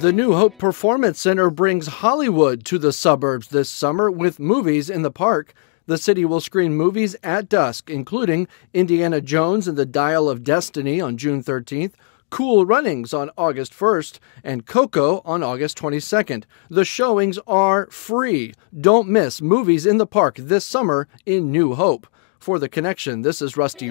The New Hope Performance Center brings Hollywood to the suburbs this summer with movies in the park. The city will screen movies at dusk, including Indiana Jones and the Dial of Destiny on June 13th, Cool Runnings on August 1st, and Coco on August 22nd. The showings are free. Don't miss movies in the park this summer in New Hope. For The Connection, this is Rusty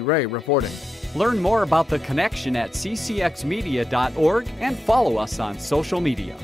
Ray reporting. Learn more about The Connection at ccxmedia.org and follow us on social media.